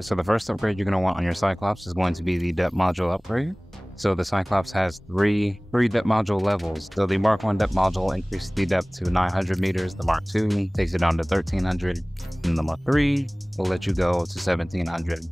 So the first upgrade you're going to want on your Cyclops is going to be the depth module upgrade. So the Cyclops has three three depth module levels. So the Mark 1 depth module increases the depth to 900 meters. The Mark 2 takes it down to 1300. And the Mark 3 will let you go to 1700,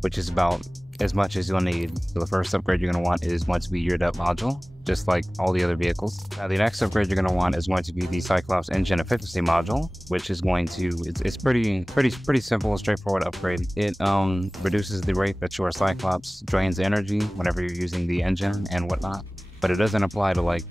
which is about as much as you'll need. So the first upgrade you're going to want is going to be your depth module, just like all the other vehicles. Now the next upgrade you're going to want is going to be the Cyclops engine efficiency module, which is going to, it's, it's pretty, pretty, pretty simple, straightforward upgrade. It um, reduces the rate that your Cyclops drains energy whenever you're using the engine and whatnot, but it doesn't apply to like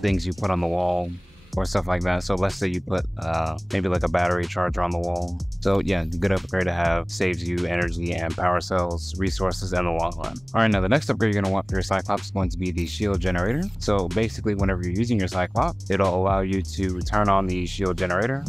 things you put on the wall or stuff like that. So let's say you put uh, maybe like a battery charger on the wall. So yeah, good upgrade to have, saves you energy and power cells, resources in the long run. All right, now the next upgrade you're gonna want for your Cyclops is going to be the shield generator. So basically whenever you're using your Cyclops, it'll allow you to turn on the shield generator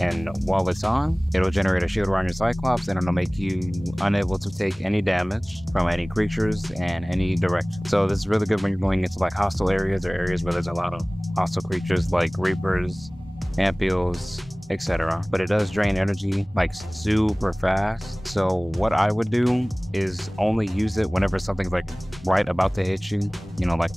and while it's on, it'll generate a shield around your Cyclops and it'll make you unable to take any damage from any creatures and any direction. So this is really good when you're going into like hostile areas or areas where there's a lot of hostile creatures like Reapers, Ampeels, etc. But it does drain energy like super fast. So what I would do is only use it whenever something's like right about to hit you. You know, like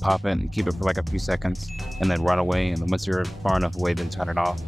pop it and keep it for like a few seconds and then run away. And once you're far enough away, then turn it off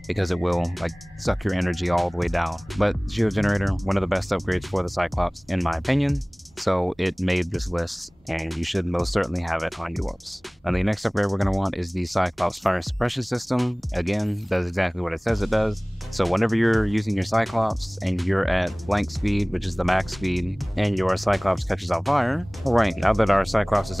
because it will like suck your energy all the way down. But Shield Generator, one of the best upgrades for the Cyclops in my opinion. So it made this list and you should most certainly have it on yours. And the next upgrade we're to want is the Cyclops Fire Suppression System. Again, does exactly what it says it does. So whenever you're using your Cyclops and you're at flank speed, which is the max speed, and your Cyclops catches on fire, all right, now that our Cyclops is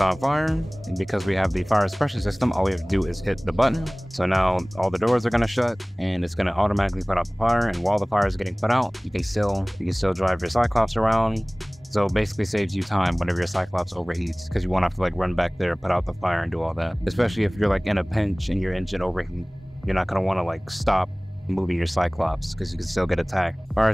on fire, and because we have the Fire Suppression System, all we have to do is hit the button. So now all the doors are going to shut and it's going to automatically put out the fire. And while the fire is getting put out, you can still, you can still drive your Cyclops around so basically saves you time whenever your Cyclops overheats because you won't have to like run back there, put out the fire and do all that. Especially if you're like in a pinch and your engine overheat, you're not going to want to like stop moving your Cyclops because you can still get attacked. Fire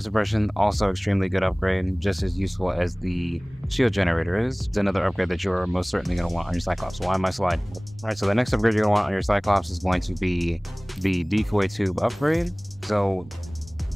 suppression, also extremely good upgrade, just as useful as the shield generator is. It's another upgrade that you're most certainly going to want on your Cyclops. Why am I sliding? All right, so the next upgrade you're going to want on your Cyclops is going to be the decoy tube upgrade. So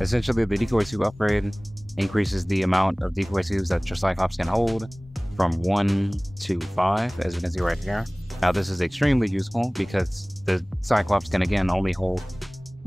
essentially the decoy tube upgrade increases the amount of decoy tubes that your Cyclops can hold from 1 to 5, as you can see right here. Now this is extremely useful because the Cyclops can again only hold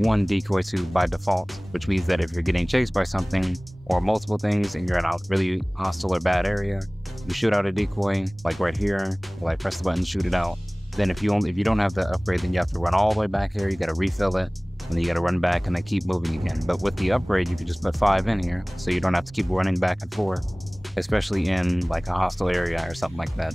one decoy tube by default, which means that if you're getting chased by something or multiple things and you're in a really hostile or bad area, you shoot out a decoy, like right here, like press the button, shoot it out. Then if you only if you don't have the upgrade, then you have to run all the way back here, you gotta refill it, and then you got to run back and then keep moving again. But with the upgrade, you can just put five in here, so you don't have to keep running back and forth especially in like a hostile area or something like that.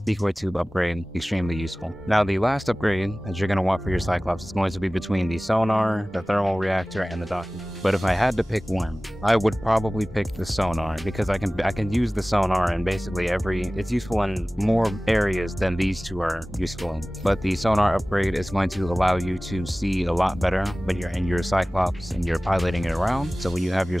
Decoy tube upgrade, extremely useful. Now the last upgrade that you're going to want for your Cyclops is going to be between the sonar, the thermal reactor, and the docking. But if I had to pick one, I would probably pick the sonar because I can I can use the sonar in basically every, it's useful in more areas than these two are useful in. But the sonar upgrade is going to allow you to see a lot better when you're in your Cyclops and you're piloting it around. So when you have your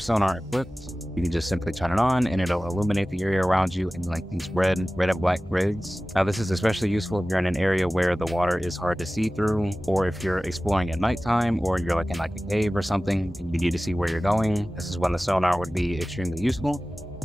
sonar equipped, you can just simply turn it on and it'll illuminate the area around you in like these red, red and black grids. Now this is especially useful if you're in an area where the water is hard to see through or if you're exploring at nighttime or you're like in like a cave or something and you need to see where you're going. This is when the sonar would be extremely useful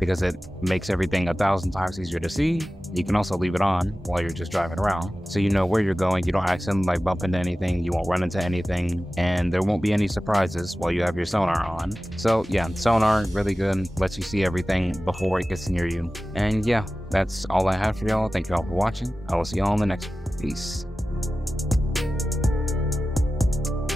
because it makes everything a thousand times easier to see. You can also leave it on while you're just driving around. So you know where you're going. You don't accidentally like bump into anything. You won't run into anything. And there won't be any surprises while you have your sonar on. So yeah, sonar, really good. Lets you see everything before it gets near you. And yeah, that's all I have for y'all. Thank you all for watching. I will see y'all in the next one. Peace.